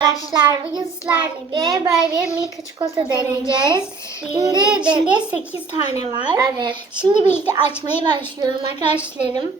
Arkadaşlar bugün sizlerle böyle bir milka çikolata deneyeceğiz. Şimdi, İçinde 8 tane var. Evet. Şimdi birlikte açmaya başlıyorum arkadaşlarım.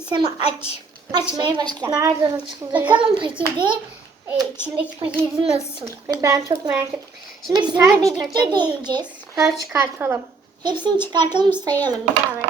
Sema aç. Açmaya başla. Nereden açılıyor? Bakalım paketi, e, içindeki paketi nasıl? Ben çok merak ettim. Şimdi Şimdi tane birlikte deneyeceğiz. Şöyle çıkartalım. Hepsini çıkartalım sayalım. Evet.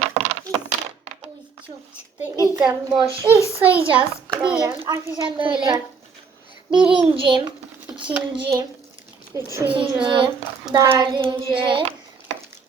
İlk, çok çıktı. İlk, İlkten boş. ilk sayacağız. Bir, arkadaşlar böyle. Güzel. Birinci, ikinci, Üçüncü, dördüncü,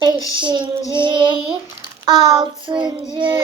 beşinci, altıncı,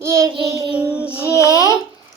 yedinci,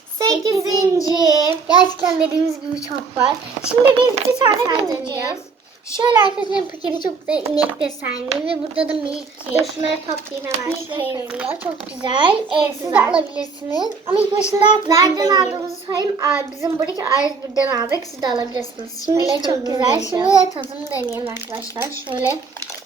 sekizinci. Gerçekten dediğimiz gibi çok var. Şimdi biz bir tane tane deneyeceğiz. Şöyle arkadaşlar paketi çok güzel inek desenli ve burada da Milky. Dur şunları toplayayım hemen. Milky. Çok güzel. Ee, siz de alabilirsiniz. Ama ilk başında Nereden aldığımızı söyleyeyim. Aa, Bizim buradaki A101'den aldık. Siz de alabilirsiniz. Şimdi Şimdi çok güzel. Şimdi de tadını deneyelim arkadaşlar. Şöyle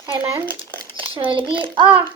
hemen şöyle bir ah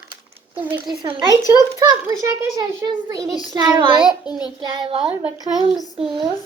dur beklesem. Ay çok tatlış arkadaşlar. Şurada inekler var. İnekler var. Bakar mısınız?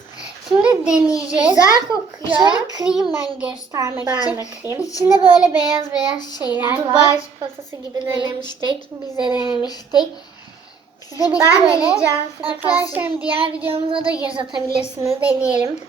Şimdi deneyeceğiz. Güzel kokuyor. Şöyle kırayım ben göstermek Ben için. de kırayım. İçinde böyle beyaz beyaz şeyler var. Dubai çikolatası gibi denemiştik. Biz de denemiştik. Siz de birlikte Ben böyle deneyeceğim. De Arkadaşlarım diğer videomuza da göz atabilirsiniz. Deneyelim.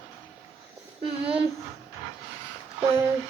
Hmm. Hmm.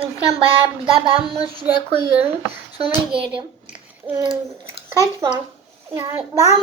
Lütfen bayağı güzel. Ben bunu şuraya koyuyorum. Sonra yerim. Hmm. Kaç puan? Yani ben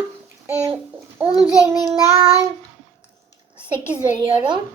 e, 10 üzerinden 8 veriyorum.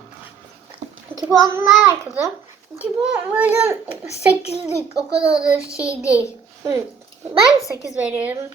2 puanım var kızım. Ki bu böyle 8'lik o kadar da şey değil. Hmm. Ben 8 veriyorum.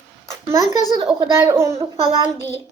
Mankası da o kadar onluk falan değil.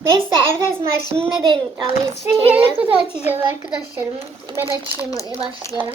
Neyse evet Esma şimdi ne alıyoruz? Şimdi ne kadar açacağız arkadaşlarım? Ben açayım başlıyorum.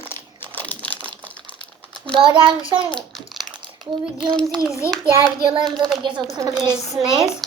Bu arada arkadaşlar bu videomuzu izleyip diğer videolarımıza da göz atabilirsiniz.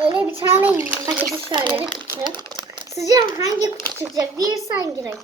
Böyle bir tane Paketi şöyle. kutu. Sizce hangi kutu çıkacak? Diğerisi hangi renk?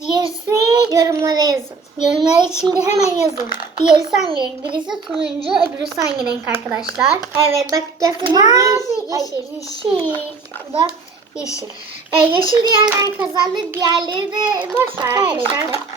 Diğerisi Yorumlara yazın. yorumlara şimdi hemen yazın. Diğerisi hangi renk? Birisi turuncu, öbürüsü hangi renk arkadaşlar? Evet bak göstereyim. Mavi, Yeşil. yeşil. yeşil. Bu da yeşil. E, yeşil diğerler kazandı. Diğerleri de boş ver.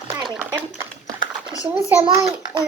Kaybettim. Şimdi Sema ım,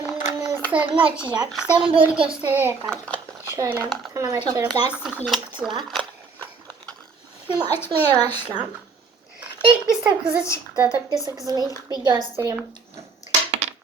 sarını açacak. Sema böyle göstererek aç. Şöyle hemen Çok açıyorum. güzel sihirli kutular. Şimdi açmaya başla. İlk bir sakızı çıktı. Tabii ki sakızını ilk bir göstereyim.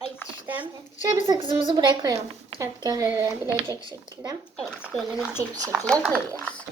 Ay işte. Şöyle bir sakızımızı buraya koyalım. Evet görebilecek şekilde. Evet görebilecek şekilde koyuyoruz.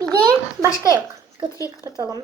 Bir de başka yok. Kutuyu kapatalım.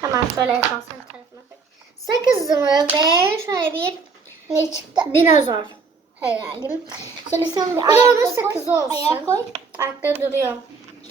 Hemen şöyle sen tarafına koy. Sakızımı ve şöyle bir Ne çıktı? dinozor. Herhalde. Şöyle sen bir Bu da onun sakızı olsun. Ayağa koy. Ayakta duruyor.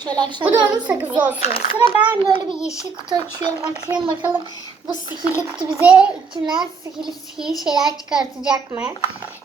Şöyle akşam Bu da onun sakızı gibi. olsun. Sıra ben böyle bir yeşil kutu açıyorum. Açayım bakalım bu sihirli kutu bize içinden sihirli sihirli şeyler çıkartacak mı?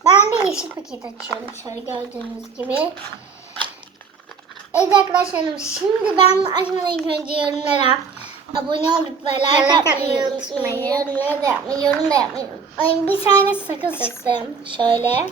Ben de yeşil paket açıyorum şöyle gördüğünüz gibi. Evet arkadaşlarım şimdi ben açmadan ilk önce yorumlara abone olup ve like atmayı unutmayın. Yorumlara da yapmayı, yorum da yapmayı unutmayın. Bir tane sakız çıktı şöyle.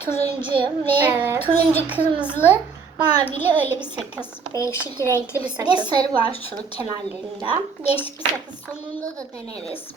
Turuncu ve Evet. turuncu kırmızılı mavili öyle bir sakız. Değişik renkli bir sakız. sarı var şu kenarlarında. Değişik bir sakız. Sonunda da deneriz.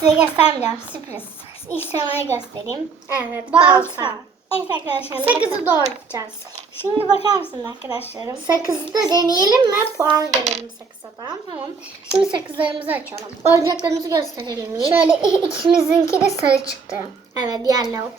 Size göstermeyeceğim. Sürpriz. İlk semaya göstereyim. Evet. Balta. Evet arkadaşlar. Sakızı doğrayacağız. Şimdi bakar mısın arkadaşlarım? Sakızı da deneyelim mi? Puan verelim sakıza da. Tamam. Şimdi sakızlarımızı açalım. Oyuncaklarımızı gösterelim mi? Şöyle ikimizinki de sarı çıktı. Evet yellow.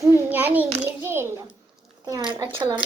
Hmm, yani İngilizce yellow. Evet açalım.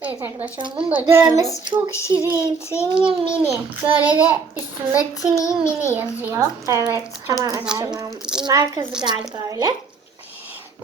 Evet arkadaşlar bunu da. Dövmesi çok şirin. Tini mini. Böyle de üstünde tini mini yazıyor. Evet. Güzel. açalım. Markası galiba öyle.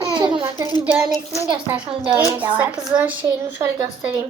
Açalım arkadaşlar. Dövmesini göstersem dövme İlk de var. sakızın şeyini şöyle göstereyim.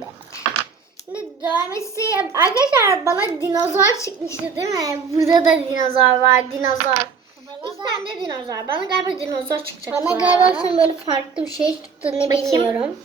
Şimdi dövmesi arkadaşlar bana dinozor çıkmıştı değil mi? Burada da dinozor var. Dinozor. İlk tane de dinozor. Bana galiba dinozor çıkacak. Bana galiba sen böyle farklı bir şey çıktı ne Bakayım. bilmiyorum.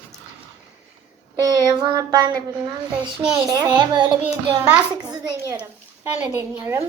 Ee, valla ben de bilmem değişik bir Neyse şey. böyle bir dövme. Ben sakızı deniyorum. Ben de deniyorum.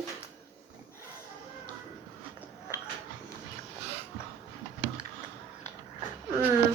Hmm.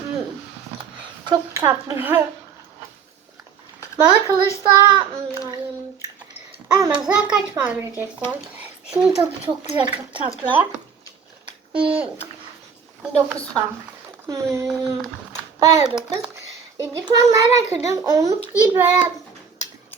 Çok tatlı. Bana kalırsa hmm, ama mesela kaç puan vereceksin? Şimdi tadı çok güzel, çok tatlı. Hmm, 9 falan. Hmm, ben de dokuz. E, bir puan nereden kırdın? Onluk değil böyle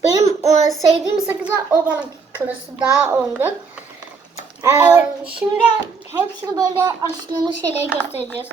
benim e, sevdiğim sakızlar o bana kalırsa daha onluk. Ee, Evet, şimdi hepsini böyle açtığımız şeyleri göstereceğiz.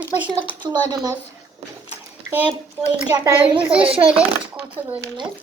İlk başında kutularımız. Ve oyuncaklarımız Ben ve şöyle çikolatalarımız.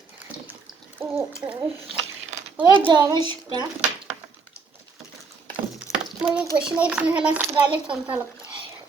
Ve dövme şıkkı. Bu ilk başında hepsini hemen sırayla tanıtalım.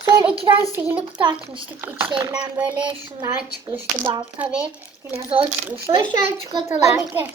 Şöyle iki tane sihirli kutu açmıştık. İçlerinden böyle şunlar çıkmıştı. Balta ve dinozor çıkmıştı. Böyle şöyle çikolatalar. Bekle.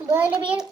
Böyle bir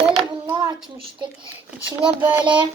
böyle bunlar açmıştık. İçinde böyle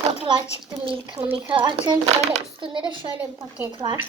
çikolatalar çıktı Milka Milka. Açın şöyle üstünde de şöyle bir paket var.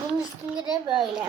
Bunun üstünde de böyle.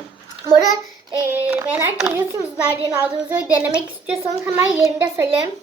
Bu arada e, merak ediyorsunuz nereden aldığınızı denemek istiyorsanız hemen yerinde söyleyin.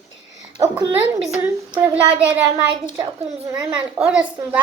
Okulun bizim profillerde yer verdikçe okulumuzun hemen orasında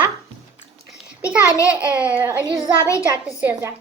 bir tane e, Ali Rıza Bey Caddesi yazıyor.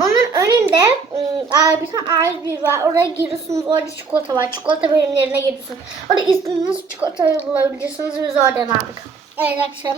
Onun önünde ım, bir tane ayrı bir var. Oraya giriyorsunuz. Orada çikolata var. Çikolata bölümlerine giriyorsunuz. Orada istediğiniz çikolatayı bulabilirsiniz. Biz oradan aldık. Evet akşam.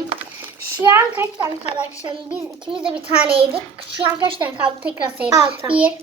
Şu an kaç tane kaldı akşam? Biz ikimiz de bir tane yedik. Şu an kaç tane kaldı? Tekrar sayayım. Altı. Bir,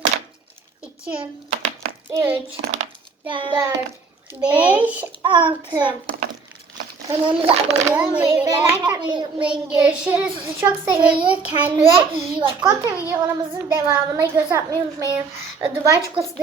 iki, üç, dört, beş, altı. Kanalımıza abone olmayı ve like atmayı unutmayın. Görüşürüz. Sizi çok seviyorum. Görüşürüz. Kendinize iyi bakın. çikolata videolarımızın devamına göz atmayı unutmayın. Dubai çikolatası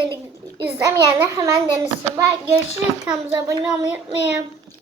izlemeyenler hemen denesin. Görüşürüz. Kanalımıza abone olmayı unutmayın.